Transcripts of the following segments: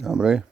Dobry.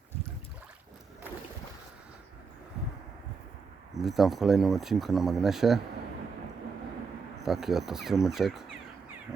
Witam w kolejnym odcinku na magnesie. Taki oto strumyczek.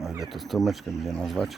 O ile to strumyczkiem będzie nazwać.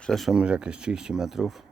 Przeszłem już jakieś 30 metrów.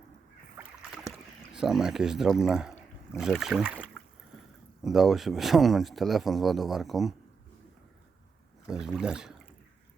Same jakieś drobne rzeczy. Udało się wyciągnąć telefon z ładowarką. Też widać.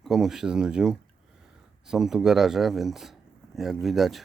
Komuś się znudził. Są tu garaże, więc jak widać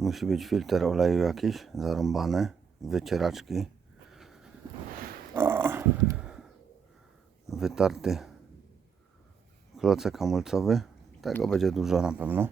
Musi być filtr oleju jakiś zarąbany, wycieraczki. Wytarty klocek hamulcowy. Tego będzie dużo na pewno.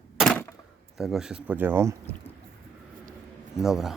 Tego się spodziewam. Dobra.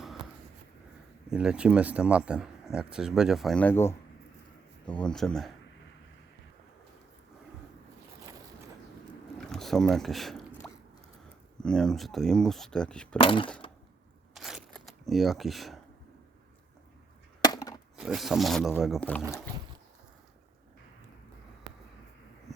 I lecimy z tematem. Jak coś będzie fajnego, to włączymy. Są jakieś nie wiem, czy to imbus, czy to jakiś pręt. I jakiś. Jest samochodowego pewnie.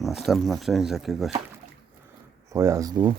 Następna część z jakiegoś pojazdu.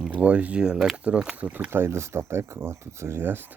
Gwoździ, elektrod, to tutaj dostatek. O, tu coś jest.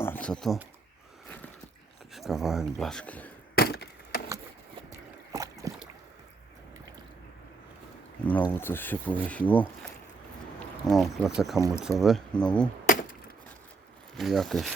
A co to? Kawałek blaszki. Znowu coś się powiesiło. O, placek hamulcowy znowu. I jakieś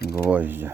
gwoździe.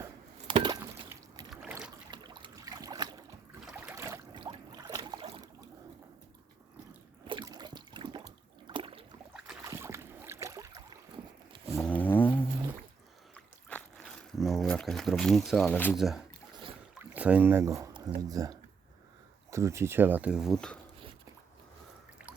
Znowu jakaś drobnica, ale widzę co innego. Widzę truciciela tych wód.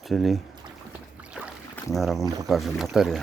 Czyli zaraz wam pokażę baterię.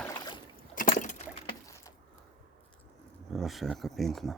Proszę jaka piękna.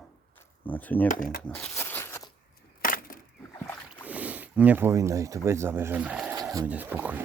Znaczy nie piękna. Nie powinno ich tu być, zabierzemy. Będzie spokój.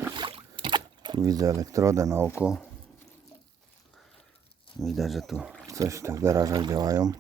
Tu widzę elektrodę na oko. Widać, że tu coś w tych garażach działają.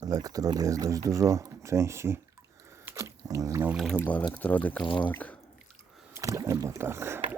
Elektrody jest dość dużo części. Znowu chyba elektrody kawałek. Chyba tak.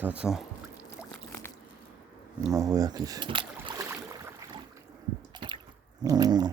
To co? Znowu jakiś. Hmm.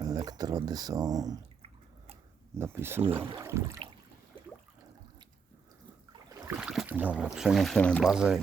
Elektrody są. Dopisują. Dobra, przeniesiemy bazę i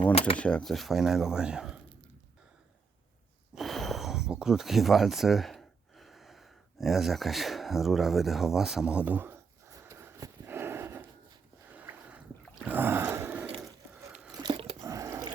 włączę się jak coś fajnego będzie. Po krótkiej walce jest jakaś rura wydechowa samochodu.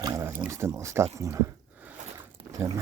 Razem z tym ostatnim. Tym.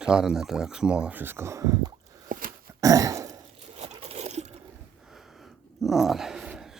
Czarne to jak smoła wszystko. No ale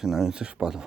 przynajmniej coś wpadło.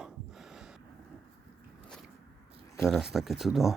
Teraz takie cudo.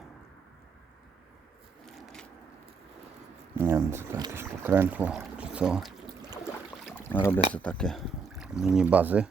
Nie wiem, co to jakieś pokrętło, czy co. Robię sobie takie mini bazy.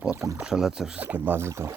Potem przelecę wszystkie bazy, to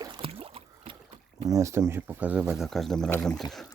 nie chcę mi się pokazywać za każdym razem tych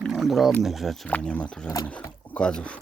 no, drobnych rzeczy, bo nie ma tu żadnych okazów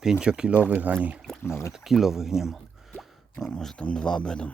pięciokilowych, ani nawet kilowych nie ma. No, może tam dwa będą.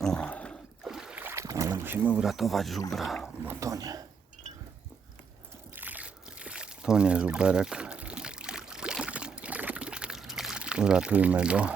O, ale musimy uratować żubra, bo to nie. To nie żuberek. Uratujmy go.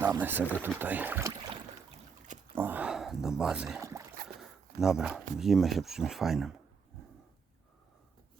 Damy sobie tutaj. O, do bazy. Dobra, widzimy się przy czymś fajnym.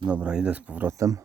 Dobra, idę z powrotem.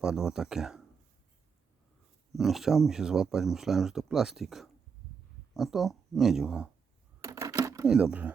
Padło takie. Nie chciało mi się złapać, myślałem, że to plastik. A to miedziucha. No i dobrze.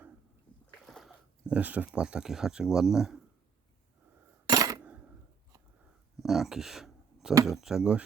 Jeszcze wpadł taki haczyk ładny. Jakiś coś od czegoś.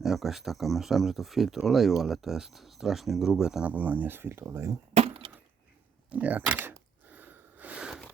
Jakaś taka, myślałem, że to filtr oleju, ale to jest strasznie grube, to na pewno nie jest filtr oleju. Jakieś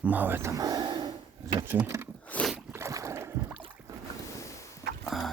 małe tam rzeczy.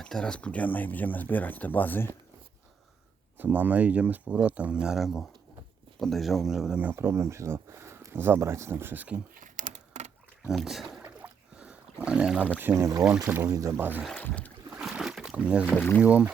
Teraz pójdziemy i będziemy zbierać te bazy. Co mamy i idziemy z powrotem w miarę, bo podejrzewam, że będę miał problem się za, zabrać z tym wszystkim. Więc a nie, nawet się nie wyłączę, bo widzę bazę. Taką niezbyt miłą.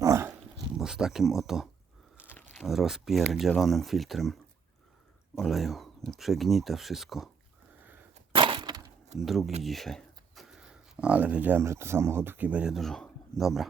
A, bo z takim oto rozpierdzielonym filtrem oleju. Przegnite wszystko. Drugi dzisiaj. Ale wiedziałem, że to samochodówki będzie dużo. Dobra.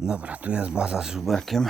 Dobra, tu jest baza z żuberkiem.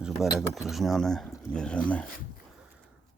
Żuberek opróżniony. Bierzemy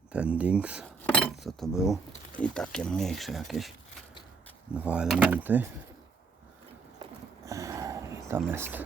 ten dings. Co to był? I takie mniejsze jakieś. Dwa elementy. Tam jest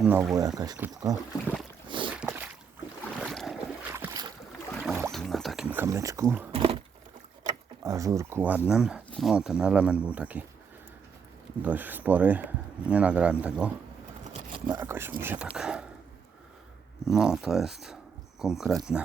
znowu jakaś kubka. O, tu na takim kamyczku. Ażurku ładnym. No, ten element był taki dość spory. Nie nagrałem tego. No, jakoś mi się tak... No, to jest konkretne.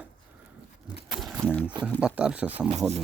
Nie wiem, to chyba tarcza samochodu.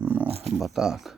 No, chyba tak.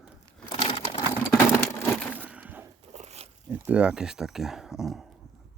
I tu jakieś takie, o,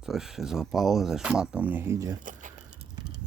coś się złapało ze szmatą, niech idzie.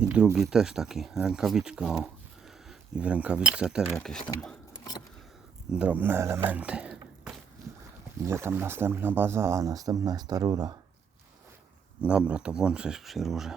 I drugi też taki, rękawiczka, o. I w rękawiczce też jakieś tam drobne elementy. Gdzie tam następna baza? A, następna jest ta rura. Dobra, to włączę się przy rurze.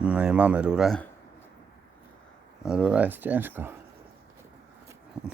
No i mamy rurę. Rura jest ciężka.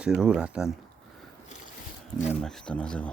Czy rura ten. Nie wiem jak się to nazywa.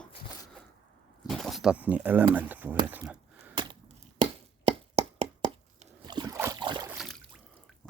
No, Ostatni element powiedzmy.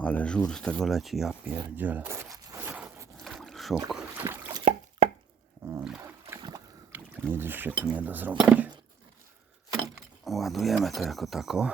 Ale żur z tego leci, ja pierdzielę. Szok. Dobra. Nic się tu nie da zrobić. Ładujemy to jako tako.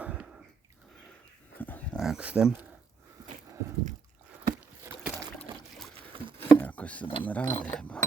A jak z tym? Jakoś sobie damy radę chyba.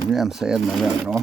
Wziąłem sobie jedno wiadro.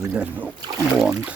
Widać był błąd.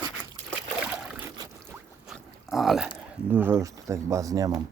Ale dużo już tutaj baz nie mam.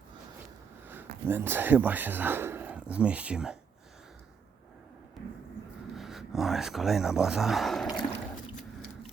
Więc chyba się za, zmieścimy. O, jest kolejna baza.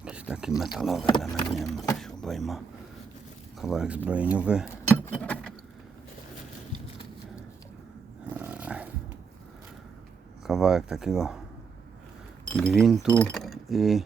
Jakiś taki metalowy element, nie wiem, obejma. Kawałek zbrojeniowy. Kawałek takiego gwintu i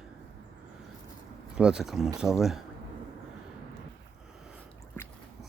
plecak hamulcowy.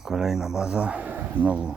Kolejna baza. Znowu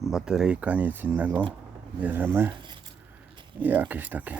bateryjka, nic innego. Bierzemy. I jakieś takie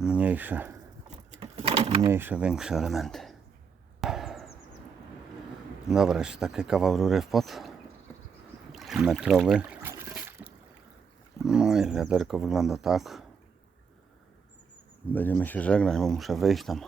mniejsze, mniejsze, większe elementy. Dobra, jeszcze taki kawał rury w pot. Metrowy. No i wiaderko wygląda tak. Będziemy się żegnać, bo muszę wyjść tam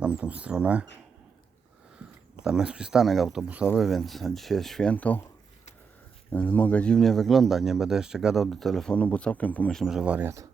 tamtą stronę. Tam jest przystanek autobusowy, więc dzisiaj jest święto. Więc mogę dziwnie wyglądać. Nie będę jeszcze gadał do telefonu, bo całkiem pomyślę, że wariat.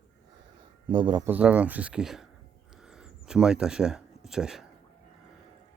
Dobra, pozdrawiam wszystkich. Trzymajcie się i cześć.